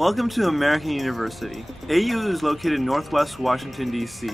Welcome to American University. AU is located in northwest Washington, D.C.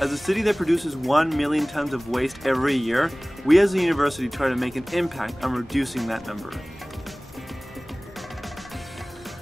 As a city that produces 1 million tons of waste every year, we as a university try to make an impact on reducing that number.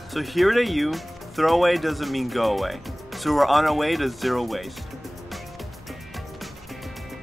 So here at AU, throw away doesn't mean go away. So we're on our way to zero waste.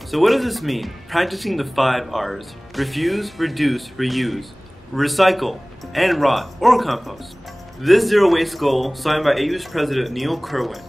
So what does this mean? Practicing the five R's. Refuse, reduce, reuse, recycle, and rot, or compost. This zero waste goal, signed by AU's president Neil Kerwin,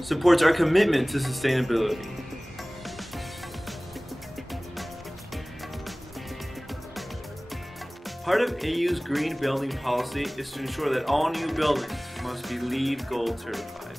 supports our commitment to sustainability. Part of AU's green building policy is to ensure that all new buildings must be LEED Gold certified.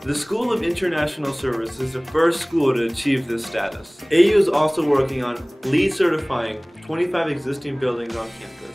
The School of International Service is the first school to achieve this status. AU is also working on LEED certifying 25 existing buildings on campus.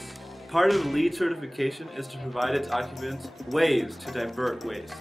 Part of LEED certification is to provide its occupants ways to divert waste.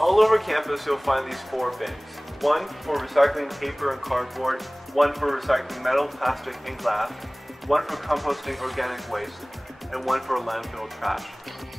All over campus you'll find these four bins. One for recycling paper and cardboard, one for recycling metal, plastic, and glass, one for composting organic waste, and one for landfill trash.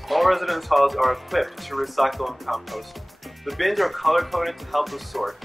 All residence halls are equipped to recycle and compost. The bins are color-coded to help us sort.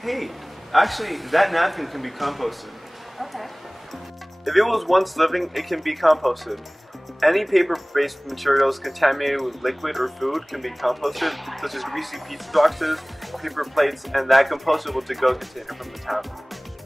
Hey, actually, that napkin can be composted. Okay. If it was once living, it can be composted. Any paper-based materials contaminated with liquid or food can be composted, such as greasy pizza boxes, paper plates, and that compostable to-go container from the town.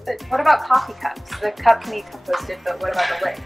But what about coffee cups? The cup can be composted, but what about the lid?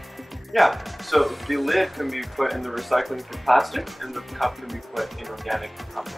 Yeah, so the lid can be put in the recycling for plastic, and the cup can be put in organic compost.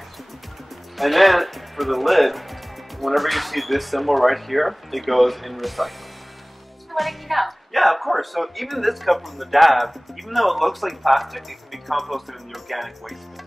And then, for the lid, whenever you see this symbol right here, it goes in recycling. Thanks for letting me know. Yeah, of course. So even this cup from the DAB, even though it looks like plastic, it can be composted in the organic waste bin.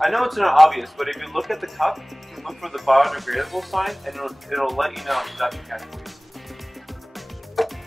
I know it's not obvious, but if you look at the cup, you can look for the biodegradable sign, and it'll, it'll let you know that's organic waste.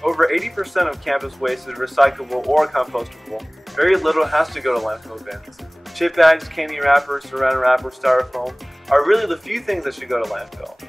Over 80% of campus waste is recyclable or compostable. Very little has to go to landfill bins. Chip bags, candy wrappers, saran wrap, or styrofoam are really the few things that should go to landfill.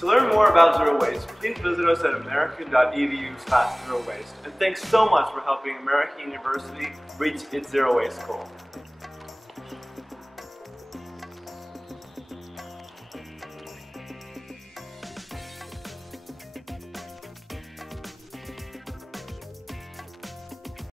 To learn more about zero waste, please visit us at american.edu slash zero waste. And thanks so much for helping American University reach its zero waste goal.